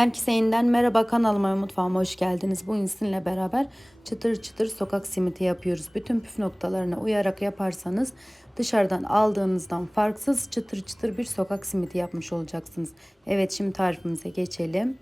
Herkese yeniden merhaba kanalıma ve mutfağıma hoş geldiniz. Bugün sizinle beraber çıtır çıtır sokak simiti yapıyoruz. Bütün püf noktalarına uyarak yaparsanız dışarıdan aldığınızdan farksız çıtır çıtır bir sokak simiti yapmış olacaksınız. Evet şimdi tarifimize geçelim.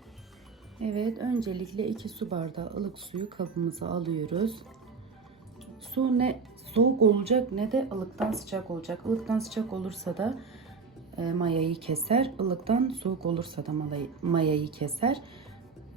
Evet öncelikle 2 su bardağı ılık suyu kabımıza alıyoruz. Su ne soğuk olacak ne de ılıktan sıcak olacak. Ilıktan sıcak olursa da mayayı keser. Ilıktan soğuk olursa da mayayı, mayayı keser.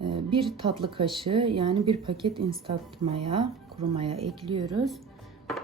E, bir tatlı kaşığı yani bir paket instant maya, kuru maya ekliyoruz.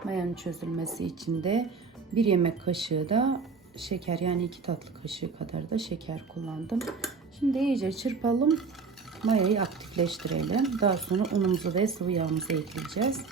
Mayanın çözülmesi için de bir yemek kaşığı da şeker yani iki tatlı kaşığı kadar da şeker kullandım. Şimdi iyice çırpalım. Mayayı aktifleştirelim. Daha sonra unumuzu ve sıvı yağımızı ekleyeceğiz.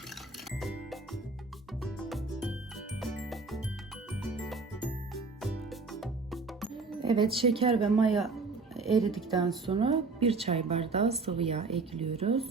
Evet şeker ve maya eridikten sonra bir çay bardağı sıvı yağ ekliyoruz.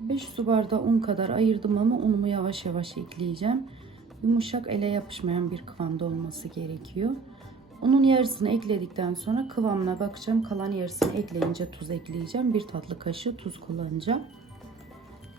5 su bardağı un kadar ayırdım ama unumu yavaş yavaş ekleyeceğim. Yumuşak ele yapışmayan bir kıvamda olması gerekiyor. Unun yarısını ekledikten sonra kıvamına bakacağım. Kalan yarısını ekleyince tuz ekleyeceğim. Bir tatlı kaşığı tuz kullanacağım.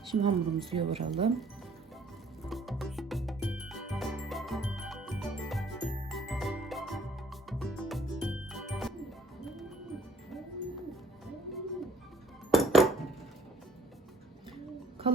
Şimdi hamurumuzu yoğuralım.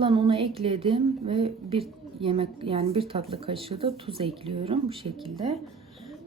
Kalan unu ekledim ve bir yemek yani bir tatlı kaşığı da tuz ekliyorum bu şekilde.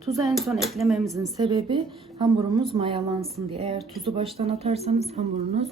Tuzu en son eklememizin sebebi hamurumuz mayalansın diye. Eğer tuzu baştan atarsanız hamurunuz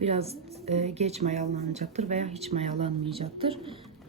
biraz e, geç mayalanacaktır veya hiç mayalanmayacaktır.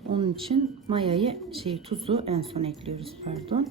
Onun için mayayı şey tuzu en son ekliyoruz pardon.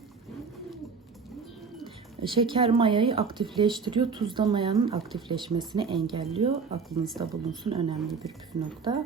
Şeker mayayı aktifleştiriyor. Tuz da mayanın aktifleşmesini engelliyor. Aklınızda bulunsun önemli bir püf nokta.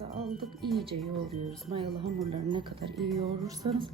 Masamıza aldık. İyice yoğuruyoruz. Mayalı hamurları ne kadar iyi yoğurursanız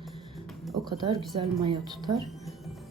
o kadar güzel maya tutar.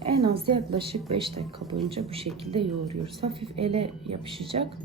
En az yaklaşık 5 dakika boyunca bu şekilde yoğuruyoruz. Hafif ele yapışacak.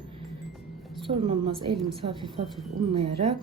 Sorun olmaz elimizi hafif hafif unlayarak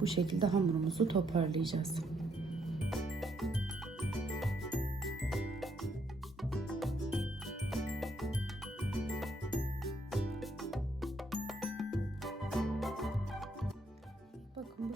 bu şekilde hamurumuzu toparlayacağız.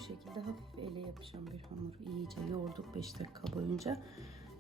Şekilde hafif ele yapışan bir hamur iyice yoğurduk 5 dakika boyunca.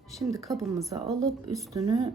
Şimdi kabımıza alıp üstünü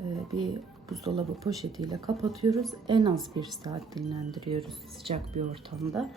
e, bir buzdolabı poşetiyle kapatıyoruz. En az bir saat dinlendiriyoruz sıcak bir ortamda.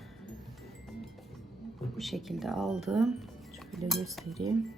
Bu şekilde aldım. Şöyle göstereyim.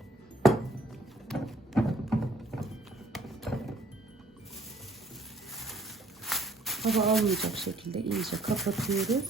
Hava almayacak şekilde iyice kapatıyoruz.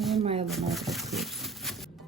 Mayalamaya bırakıyoruz.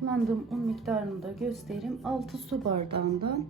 Kullandığım un miktarını da göstereyim. 6 su bardağından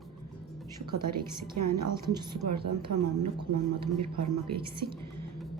şu kadar eksik. Yani 6. su bardağın tamamını kullanmadım. Bir parmak eksik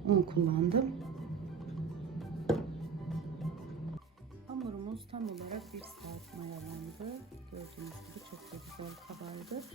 un kullandım. Hamurumuz tam olarak bir saat mayalandı. Gördüğünüz gibi çok da güzel kabardı.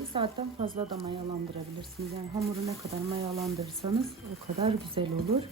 Bir saatten fazla da mayalandırabilirsiniz. Yani hamuru ne kadar mayalandırırsanız o kadar güzel olur.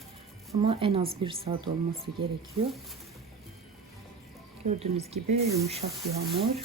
Ama en az bir saat olması gerekiyor. Gördüğünüz gibi yumuşak bir hamur.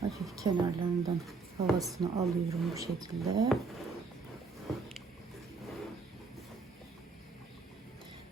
Hafif kenarlarından havasını alıyorum bu şekilde.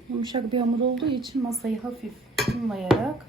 Yumuşak bir hamur olduğu için masayı hafif unlayarak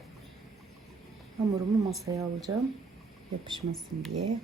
hamurumu masaya alacağım. Yapışmasın diye.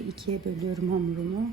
Önce ikiye bölüyorum hamurumu.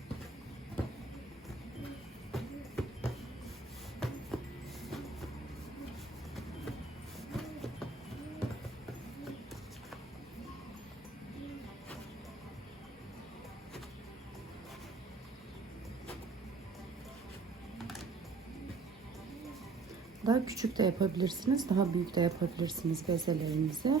Daha küçük de yapabilirsiniz, daha büyük de yapabilirsiniz bezelerinizi.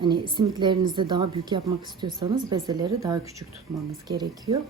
Hani simitlerinizi daha büyük yapmak istiyorsanız bezeleri daha küçük tutmanız gerekiyor.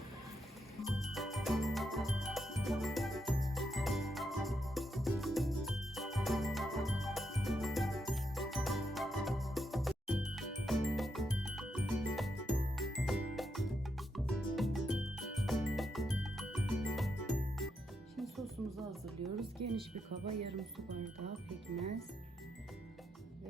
Şimdi sosumuzu hazırlıyoruz. Geniş bir kaba yarım su bardağı pekmez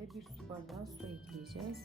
ve bir su bardağı su ekleyeceğiz.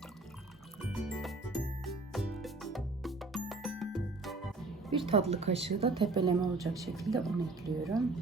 Bir tatlı kaşığı da tepeleme olacak şekilde un ekliyorum.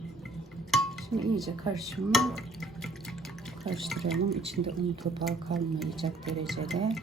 Şimdi iyice karışımı karıştıralım. İçinde un topağı kalmayacak derecede.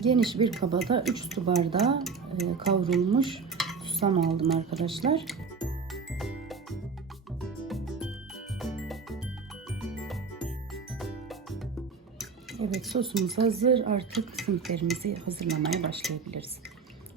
Geniş bir kabada 3 su bardağı e, kavrulmuş susam aldım arkadaşlar. Evet sosumuz hazır. Artık simitlerimizi hazırlamaya başlayabiliriz.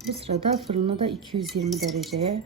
Bu sırada fırını da 220 dereceye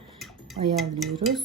ayarlıyoruz.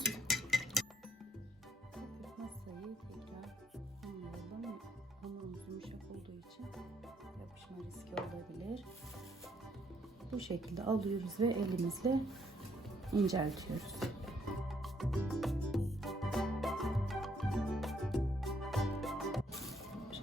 Masayı tekrar unlayalım. Hamurumuz yumuşak olduğu için yapışma riski olabilir. Bu şekilde alıyoruz ve elimizle inceltiyoruz.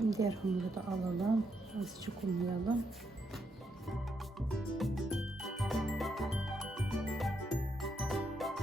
Şimdi diğer hamuru da alalım. Azıcık unlayalım.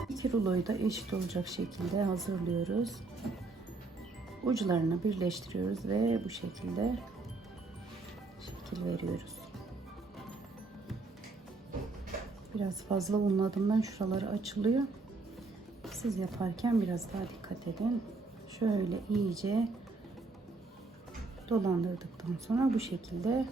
İki ruloyu da eşit olacak şekilde hazırlıyoruz. Uçlarını birleştiriyoruz ve bu şekilde şekil veriyoruz. Biraz fazla unladım ben. Şuraları açılıyor. Siz yaparken biraz daha dikkat edin. Şöyle iyice dolandırdıktan sonra bu şekilde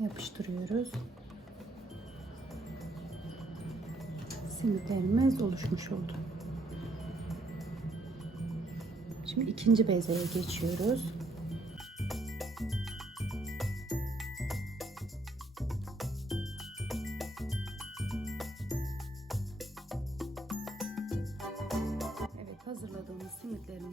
yapıştırıyoruz. Simitlerimiz oluşmuş oldu. Şimdi ikinci bezeye geçiyoruz.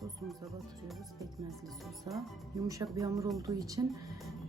Sosumuza batırıyoruz pekmezli sosa. Yumuşak bir hamur olduğu için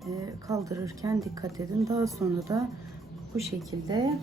e, kaldırırken dikkat edin. Daha sonra da bu şekilde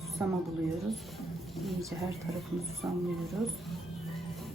susama buluyoruz. İyice her tarafını susamlıyoruz.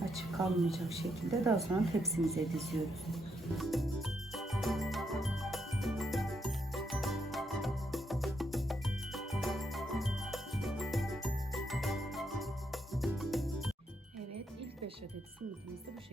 Açık kalmayacak şekilde daha sonra tepsimize diziyoruz.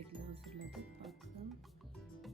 Şekilde hazırladık. Bakın.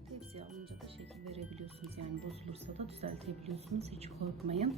Tepsiye alınca da şekil verebiliyorsunuz. Yani bozulursa da düzeltebiliyorsunuz. Hiç korkmayın.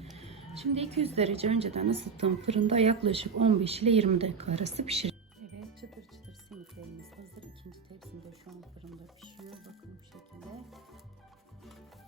Şimdi 200 derece önceden ısıttığım fırında yaklaşık 15 ile 20 dakika arası pişir. Evet, çıtır çıtır simitlerimiz hazır. İkinci tepsimde şu an fırında pişiyor. Bakın bu şekilde.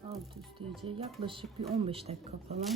Alt üst iyice yaklaşık bir 15 dakika falan.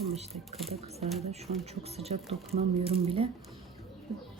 15 dakikada kızardı. Şu an çok sıcak dokunamıyorum bile.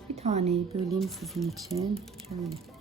Bir taneyi böleyim sizin için. Şöyle.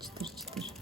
Çıtır çıtır.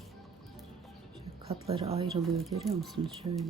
Katları ayrılıyor. Görüyor musunuz? Şöyle.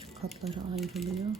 Şu katları ayrılıyor.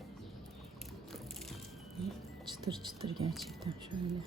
Çıtır çıtır gerçekten şöyle.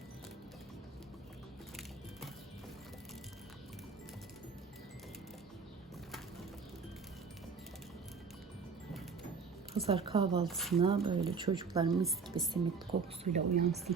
Pazar kahvaltısına böyle çocuklar mis gibi simit kokusuyla uyansın.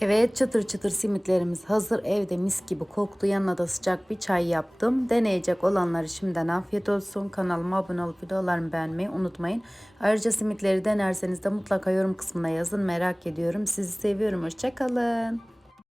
Evet çıtır çıtır simitlerimiz hazır. Evde mis gibi koktu. Yanına da sıcak bir çay yaptım. Deneyecek olanları şimdiden afiyet olsun. Kanalıma abone olup videolarımı beğenmeyi unutmayın. Ayrıca simitleri denerseniz de mutlaka yorum kısmına yazın. Merak ediyorum. Sizi seviyorum. Hoşçakalın.